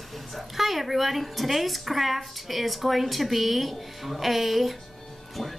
Hi everybody. Today's craft is going to be a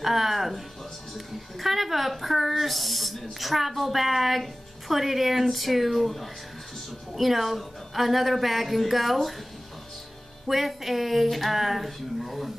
um, kind of a purse travel bag. Put it into, you know, another bag and go with a uh,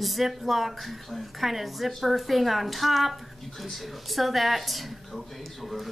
Ziploc kind of zipper thing on top so that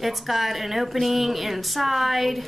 it's got an opening inside.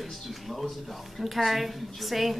Okay, see?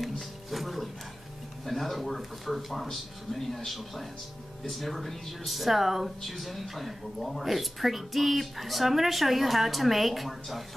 And now that we're a preferred pharmacy for many national plans, it's never been easier to say. So Choose any plan where Walmart it's pretty deep. So I'm going to show you how to make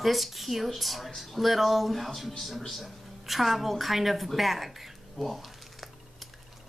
this cute little now through December 7th. travel kind of bag. Walmart.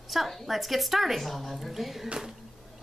So let's get started.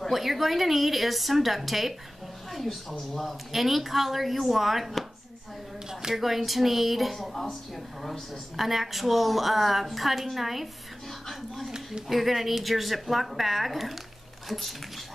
What you're going to need is some duct tape, I used to love it. any color you want. You're going to need an actual uh, cutting knife. You're going to need your Ziploc bag.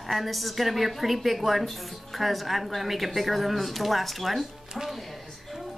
And this is going to be a pretty big one because I'm going to make it bigger than the last one.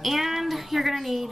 And you're going to need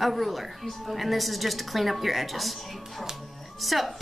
a ruler. And this is just to clean up your edges. So,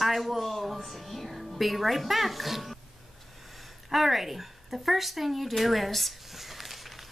I will be right back. Alrighty, the first thing you do is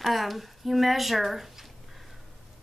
um, you measure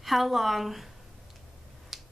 how long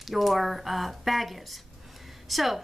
your uh, bag is. So,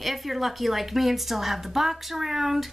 if you're lucky like me and still have the box around,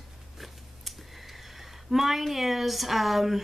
mine is um,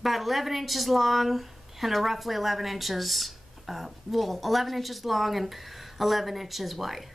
about 11 inches long and a roughly 11 inches, uh, well, 11 inches long and 11 inches wide.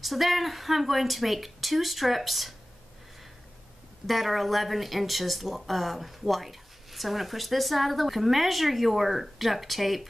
So then I'm going to make two strips that are 11 inches uh, wide. So I'm going to push this out of the way. You can measure your duct tape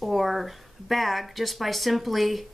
or bag just by simply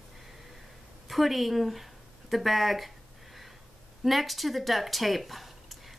putting the bag next to the duct tape,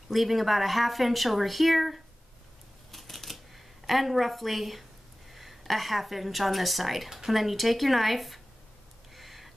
leaving about a half inch over here and roughly a half inch on this side. And then you take your knife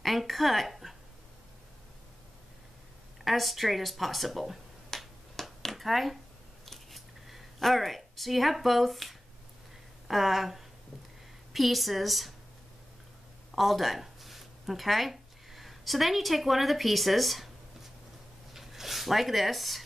and cut as straight as possible. Okay? Alright, so you have both uh, pieces all done. Okay? So then you take one of the pieces, like this,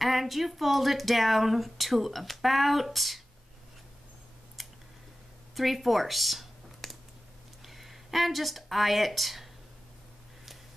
and you fold it down to about three fourths. And just eye it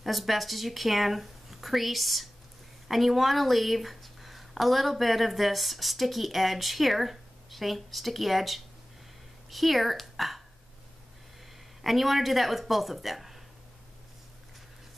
as best as you can, crease, and you want to leave a little bit of this sticky edge here, see, sticky edge, here, and you want to do that with both of them.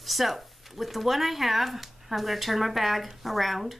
So, with the one I have, I'm going to turn my bag around.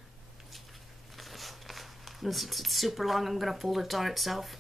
And since it's super long, I'm going to fold it on itself.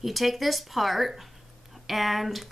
You take this part and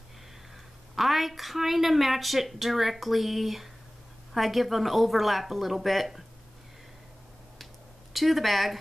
I kind of match it directly. I give an overlap a little bit to the bag,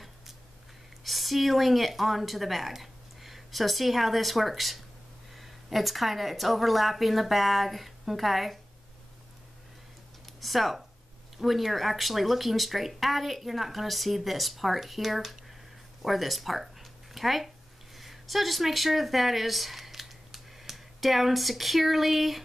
sealing it onto the bag. So see how this works? It's kind of, it's overlapping the bag, okay? So, when you're actually looking straight at it, you're not going to see this part here or this part, okay? So just make sure that, that is down securely,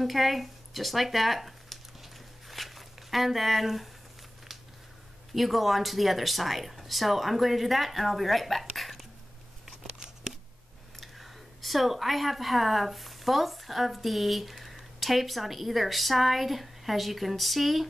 okay? Just like that. And then you go on to the other side. So I'm going to do that and I'll be right back. So I have, have both of the tapes on either side, as you can see.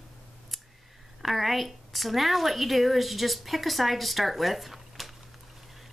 All right, so now what you do is you just pick a side to start with.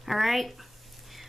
All right,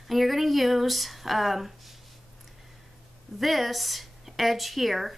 and you're gonna use um, this edge here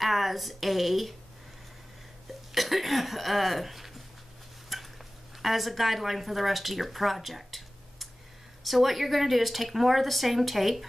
as a uh, as a guideline for the rest of your project. So what you're going to do is take more of the same tape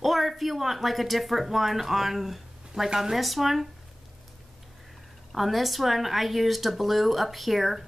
or if you want like a different one on like on this one on this one I used a blue up here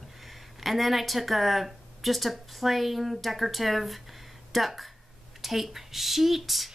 and then I took a just a plain decorative duck tape sheet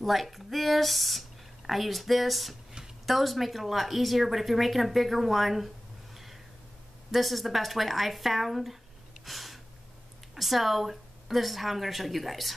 like this I used this those make it a lot easier but if you're making a bigger one this is the best way I found. So this is how I'm going to show you guys.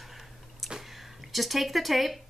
Just take the tape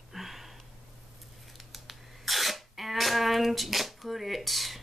and you put it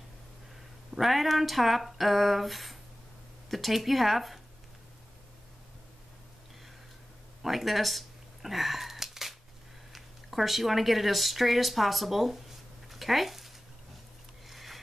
right on top of the tape you have. Like this. Of course you want to get it as straight as possible okay?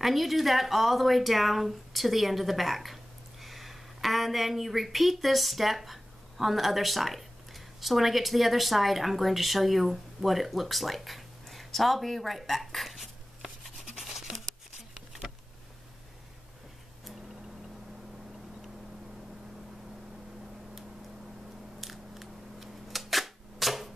And you do that all the way down to the end of the back. and then you repeat this step on the other side. So when I get to the other side I'm going to show you what it looks like. So I'll be right back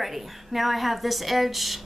Alrighty, now I have this edge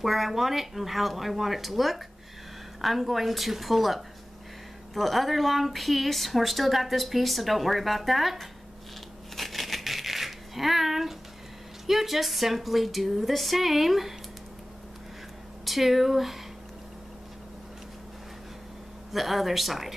where I want it and how I want it to look. I'm going to pull up the other long piece. We're still got this piece, so don't worry about that. And you just simply do the same to the other side.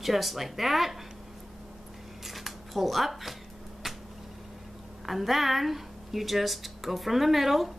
Just like that pull up. And then you just go from the middle.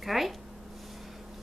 Okay.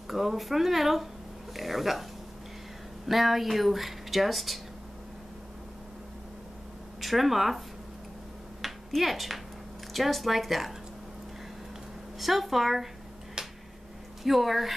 Go from the middle. There we go. Now you just trim off the edge just like that. So far your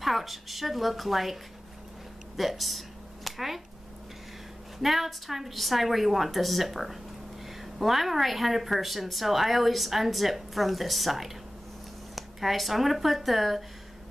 pouch should look like this, okay? Now it's time to decide where you want this zipper. Well, I'm a right-handed person, so I always unzip from this side. Okay, so I'm gonna put the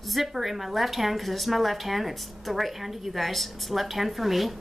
zipper in my left hand because it's my left hand. It's the right hand to you guys. It's left hand for me.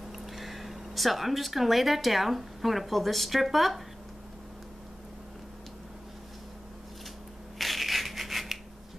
So I'm just gonna lay that down. I'm gonna pull this strip up.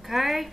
Okay.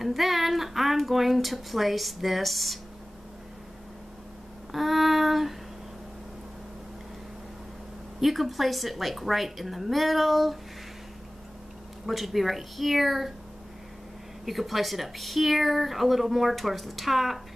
And then I'm going to place this uh, you can place it like right in the middle which would be right here. You could place it up here a little more towards the top.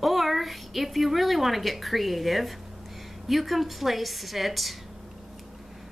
Or if you really want to get creative you can place it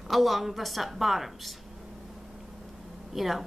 along the bottoms you know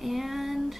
and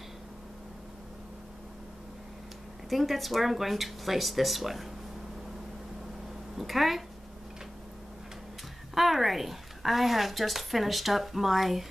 I think that's where I'm going to place this one. Okay? Alrighty, I have just finished up my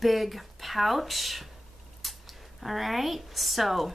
big pouch. Alright, so,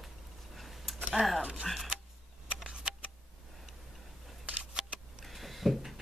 um,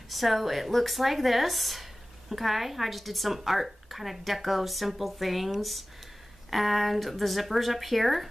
so it looks like this. Okay, I just did some art kind of deco simple things and the zipper's up here.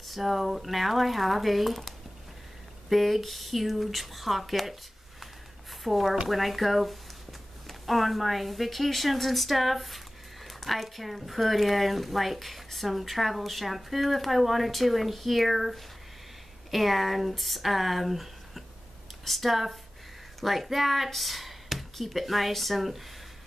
So now I have a big, huge pocket for when I go on my vacations and stuff. I can put in like some travel shampoo if I wanted to in here and um, stuff like that. Keep it nice and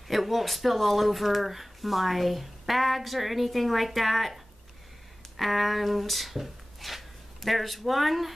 it won't spill all over my bags or anything like that. And there's one.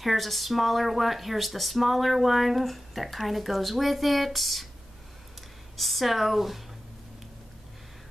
Here's a smaller one. Here's the smaller one that kind of goes with it. So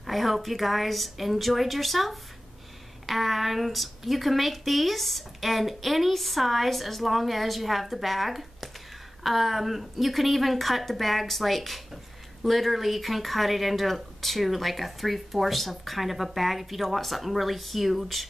I hope you guys enjoyed yourself. And you can make these in any size as long as you have the bag. Um, you can even cut the bags like literally you can cut it into to like a three-fourths of kind of a bag if you don't want something really huge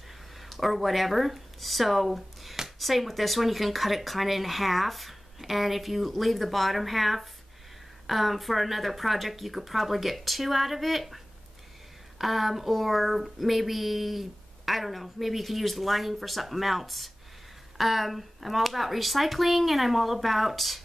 or whatever. So same with this one you can cut it kind of in half. And if you leave the bottom half um, for another project you could probably get two out of it. Um, or maybe I don't know maybe you could use the lining for something else. Um, I'm all about recycling and I'm all about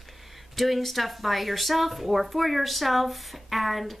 doing stuff by yourself or for yourself and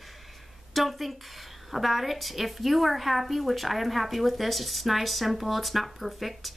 don't think about it. If you are happy, which I am happy with this, it's nice, simple, it's not perfect.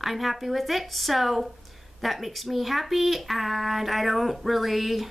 I'm happy with it, so that makes me happy, and I don't really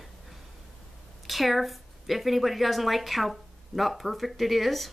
care if, if anybody doesn't like how not perfect it is.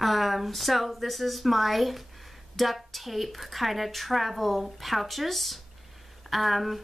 Um, so this is my duct tape kind of travel pouches. Um,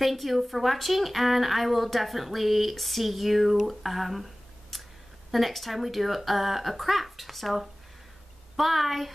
thank you for watching, and I will definitely see you um, the next time we do a, a craft. So, bye.